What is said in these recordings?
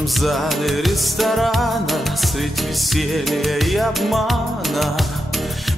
шумном зале ресторана Средь веселья и обмана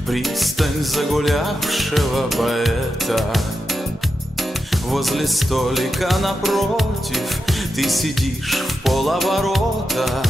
Пристань загулявшего поэта. Возле столика напротив Ты сидишь в полоборота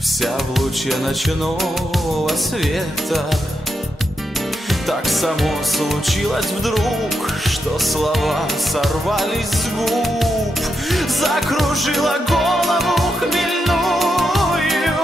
Вся в луче ночного света так само случилось вдруг, что слова сорвались с губ, закружила голову хмельную.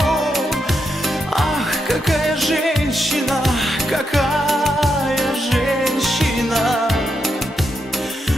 Ах, какая женщина, какая женщина,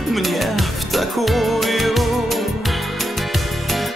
мне в такую.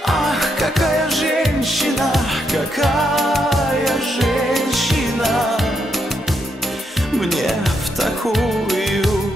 Ах, какая женщина, какая такую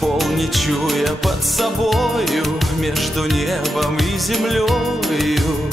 Пол не чуя под собою Между небом и землею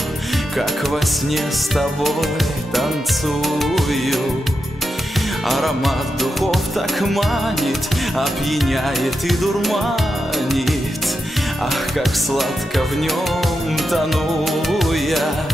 Как во сне с тобой танцую. Аромат духов так манит Опьяняет и дурманит. Ах, как сладко в нем тону я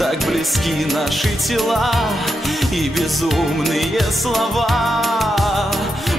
так близки наши тела и безумные слова.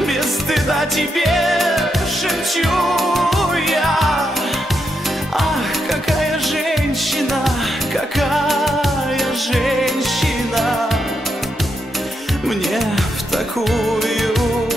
Без стыда тебе шепчу я. Ах, какая женщина, какая женщина. Мне в такую.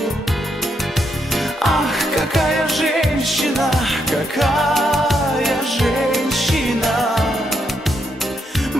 Ах, какая женщина, какая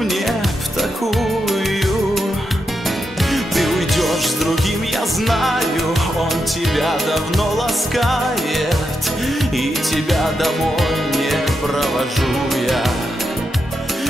мне в такую. Ты уйдешь с другим, я знаю Он тебя давно ласкает И тебя домой не провожу я.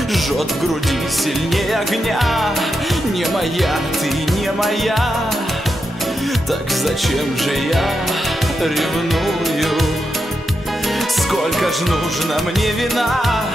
Жжет в груди сильнее огня. Не моя, ты не моя Так зачем же я ревную? Сколько ж нужно мне вина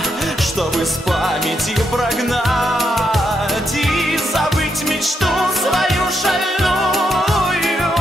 чтобы с памяти прогнать И забыть мечту свою шальную.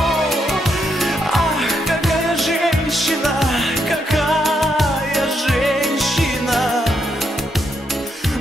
Ах, какая женщина, какая женщина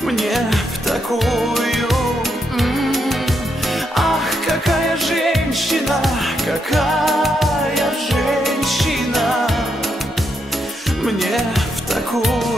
Мне в такую. Ах, какая женщина, какая женщина Мне в такую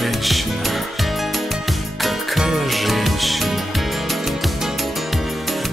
женщина, какая женщина?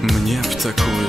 Мне в такую